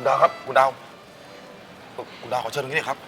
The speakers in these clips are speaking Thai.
คุณดาวครับ คุณดาว คุณดาวขอเชิญตรงนี้หน่อยครับ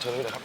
เชิญตรงนี้หน่อยครับ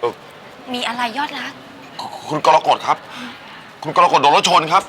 เออมีอะไรยอดรัก คุณกรกฎครับ คุณกรกฎโดนรถชนครับ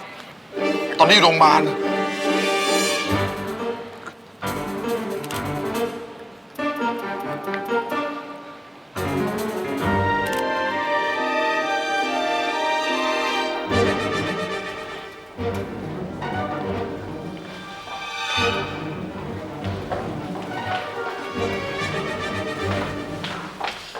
ตอนนี้อยู่โรงพยาบาล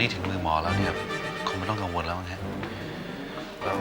นนี้ถึงมือหมอแล้วเนี่ยคงไม่ต้องกังวลแล้วนะฮะแล้ว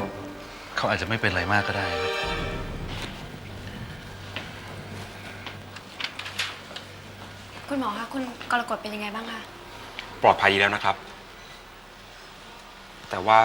เขาอาจจะไม่เป็นอะไรมากก็ได้ครับคุณหมอคะคุณกรกฎเป็นยังไงบ้างคะปลอดภัยดีแล้วนะครับ แต่ว่า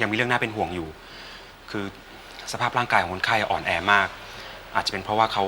ยังมีเรื่องน่าเป็นห่วงอยู่ คือสภาพร่างกายของคนไข้อ่อนแอมาก อาจจะเป็นเพราะว่าเขา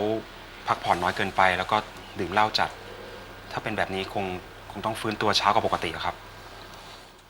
พักผ่อนน้อยเกินไป แล้วก็ดื่มเหล้าจัด ถ้าเป็นแบบนี้คงค งต้องฟื้นตัวช้ากว่าปกติอะครับ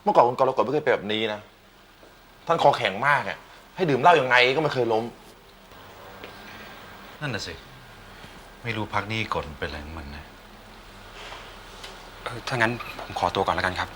เมื่อก่อนคุณกรกฎไม่เคยเป็นแบบนี้นะ ท่านคอแข็งมากอะให้ดื่มเหล้ายังไงก็ไม่เคยล้ม นั่นน่ะสิ ไม่รู้พักนี้กดเป็นอะไรของมันนะ เออถ้างั้นผมขอตัวก่อนแล้วกันครับ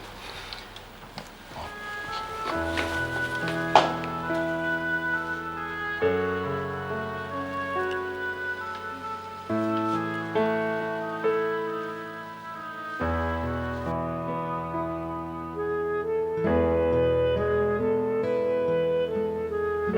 เป็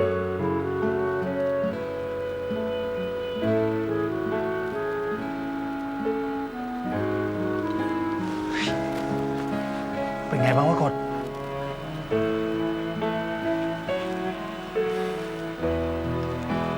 นไงบ้างวะกด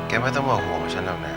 แกไม่ต้องมาห่วงฉันหรอกนะ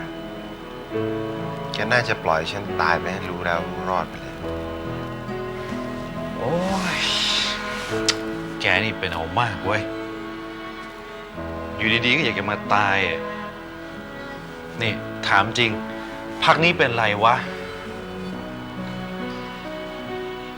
แกน่าจะปล่อยฉันตายไปให้รู้แล้วรู้รอดไปเลย โอ้ย แกนี่เป็นเอามากเว้ย อยู่ดีๆก็อยากจะมาตาย นี่ถามจริง พักนี้เป็นไรวะ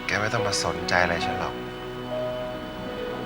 แกไม่ต้องมาสนใจอะไรฉันหรอก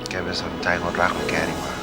แกไปสนใจคนรักของแกดีกว่า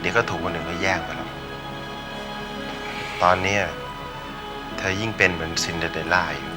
เดี๋ยวก็ถูกคนหนึ่งก็แย่งไปหรอก ตอนนี้เธอยิ่งเป็นเหมือนซินเดอเรลล่าอยู่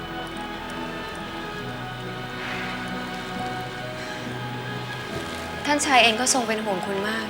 ท่านชายเองก็ทรงเป็นห่วงคุณมาก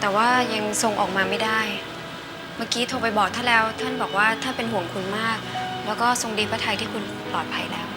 แต่ว่ายังทรงออกมาไม่ได้ เมื่อกี้โทรไปบอกท่านแล้ว ท่านบอกว่าท่านเป็นห่วงคุณมาก แล้วก็ทรงดีพระทัยที่คุณปลอดภัยแล้ว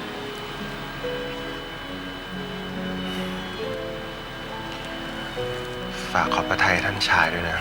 ฝากขอบพระทัยท่านชายด้วยนะ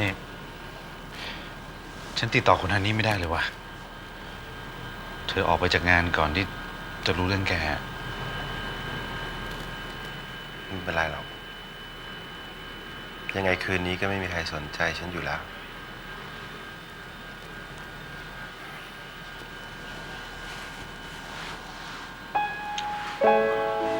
นี่ ฉันติดต่อคนทันนี้ไม่ได้เลยว่ะ เธอออกไปจากงานก่อนที่จะรู้เรื่องแกไม่เป็นไรหรอก ยังไงคืนนี้ก็ไม่มีใครสนใจฉันอยู่แล้ว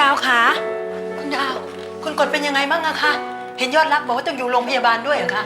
ดาวคะคุณดาว คุณกดเป็นยังไงบ้างอะคะ เห็นยอดรักบอกว่าต้องอยู่โรงพยาบาลด้วยเหรอคะ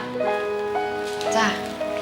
จ้ะ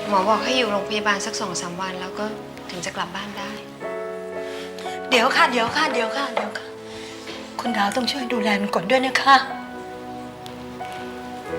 หมอบอกให้อยู่โรงพยาบาลสักสองสามวันแล้วก็ถึงจะกลับบ้านได้ เดี๋ยวค่ะ เดี๋ยวค่ะ เดี๋ยวค่ะ เดี๋ยวค่ะ คุณดาวต้องช่วยดูแลคุณกดด้วยนะคะ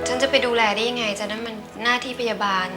ฉันจะไปดูแลได้ยังไงจะนั่นมันหน้าที่พยาบาล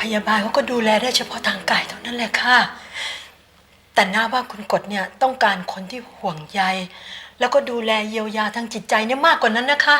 พยาบาลเขาก็ดูแลได้เฉพาะทางกายเท่านั้นแหละค่ะ แต่น่าว่าคุณกฎเนี่ยต้องการคนที่ห่วงใย แล้วก็ดูแลเยียวยาทางจิตใจเนี่ยมากกว่านั้นนะคะ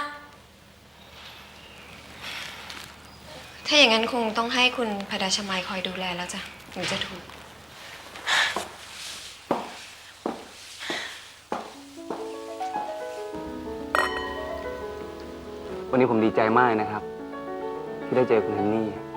ถ้าอย่างนั้นคงต้องให้คุณพดาชมัยคอยดูแลแล้วจ้ะหนูจะถูก วันนี้ผมดีใจมากนะครับ ที่ได้เจอคุณฮันนี่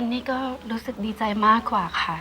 ฮันนี่ก็รู้สึกดีใจมากกว่าค่ะ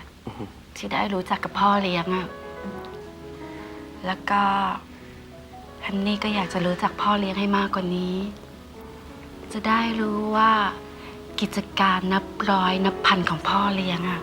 ที่ได้รู้จักกับพ่อเลี้ยงอะแล้วก็ฮันนี่ก็อยากจะรู้จักพ่อเลี้ยงให้มากกว่านี้ จะได้รู้ว่ากิจการนับร้อยนับพันของพ่อเลี้ยงอะ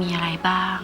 มีอะไรบ้าง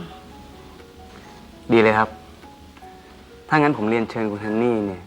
ดีเลยครับ ถ้างั้นผมเรียนเชิญคุณฮันนี่เนี่ย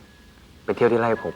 ไปเที่ยวที่ไร่ผม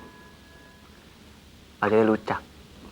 เราจะได้รู้จัก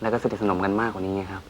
แล้วก็สนิทสนมกันมากกว่านี้ไงครับ